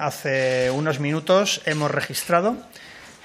Hace unos minutos hemos registrado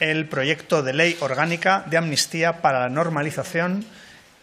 el proyecto de ley orgánica de amnistía para la normalización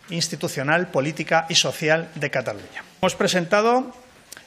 institucional, política y social de Cataluña. Hemos presentado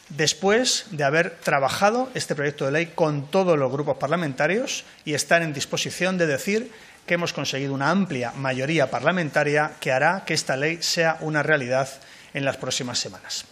después de haber trabajado este proyecto de ley con todos los grupos parlamentarios y estar en disposición de decir que hemos conseguido una amplia mayoría parlamentaria que hará que esta ley sea una realidad en las próximas semanas.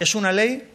Es una ley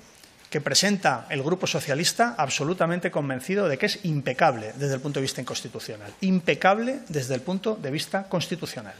que presenta el Grupo Socialista absolutamente convencido de que es impecable desde el punto de vista constitucional, impecable desde el punto de vista constitucional,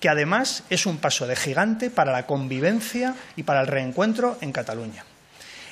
que además es un paso de gigante para la convivencia y para el reencuentro en Cataluña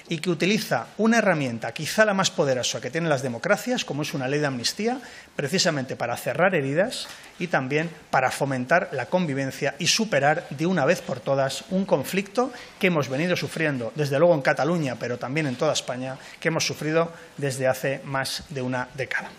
y que utiliza una herramienta, quizá la más poderosa que tienen las democracias, como es una ley de amnistía, precisamente para cerrar heridas y también para fomentar la convivencia y superar de una vez por todas un conflicto que hemos venido sufriendo, desde luego en Cataluña, pero también en toda España, que hemos sufrido desde hace más de una década.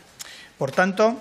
Por tanto,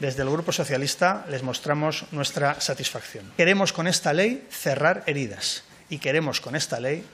desde el Grupo Socialista les mostramos nuestra satisfacción. Queremos con esta ley cerrar heridas y queremos con esta ley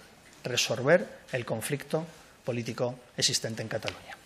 resolver el conflicto político existente en Cataluña.